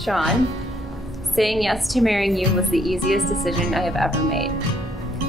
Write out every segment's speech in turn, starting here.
Sean, saying yes to marrying you was the easiest decision I have ever made.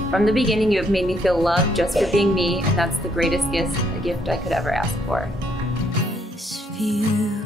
From the beginning, you have made me feel loved just for being me, and that's the greatest gift, a gift I could ever ask for. This view,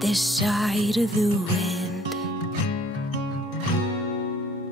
this side of the wind,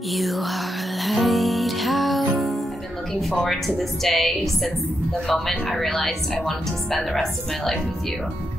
you are a lighthouse. I've been looking forward to this day since the moment I realized I wanted to spend the rest of my life with you.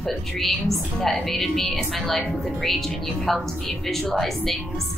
You put dreams that evaded me in my life within reach, and you've helped me visualize things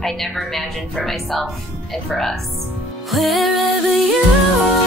I never imagined for myself and for us. Wherever you are.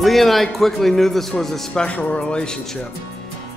Lee and I quickly knew this was a special relationship.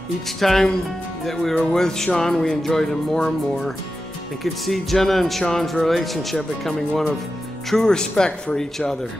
Each time that we were with Sean, we enjoyed him more and more and could see Jenna and Sean's relationship becoming one of true respect for each other.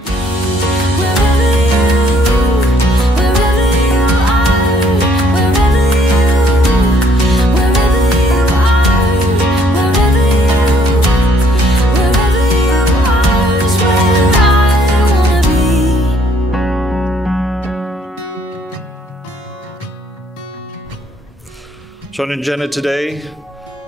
Sean and Jenna, today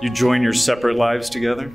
you join your separate lives together.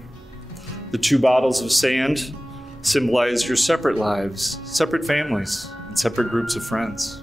The two bottles of sand symbolize your separate lives, separate families, and separate groups of friends.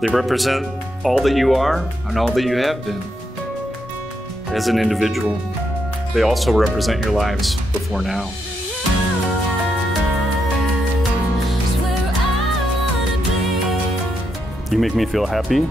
They represent all that you are and all that you have been as an individual. They also represent your lives before now. Is where I wanna be. You make me feel happy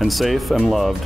and safe and loved,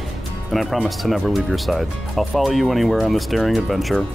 and I promise to never leave your side. I'll follow you anywhere on this daring adventure,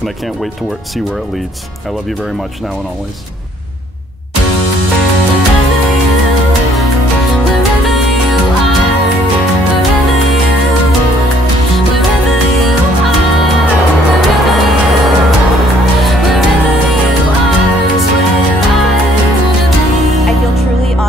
and I can't wait to see where it leads. I love you very much now and always.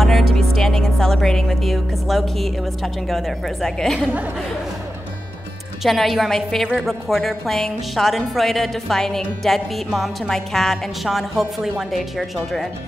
Honored to be standing and celebrating with you because low key it was touch and go there for a second. Jenna, you are my favorite recorder playing, Schadenfreude defining, deadbeat mom to my cat, and Sean, hopefully one day to your children.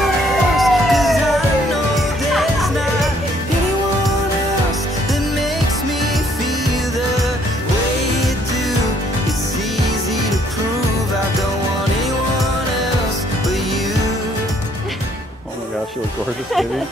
gosh, you look gorgeous, baby.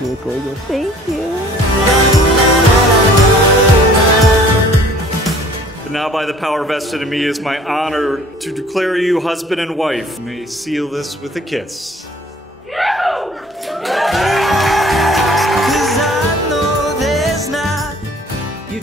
you look gorgeous. Thank But now, by the power vested in me, is my honor to declare you husband and wife. May seal this with a kiss.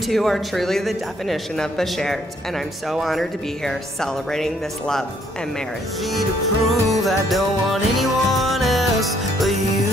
Two are truly the definition of Bashert, and I'm so honored to be here celebrating this love and marriage. to prove I don't want anyone else but you.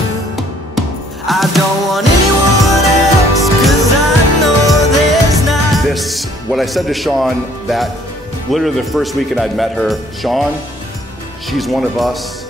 I don't want anyone else, cause I know there's not. this what I said to Sean that literally the first weekend I'd met her, Sean, she's one of us.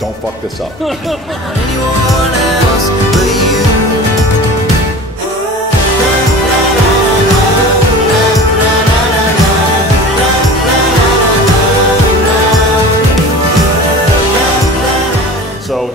Don't fuck this up.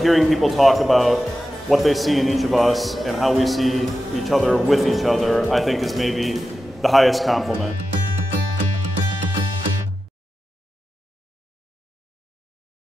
hearing people talk about what they see in each of us and how we see each other with each other, I think is maybe the highest compliment.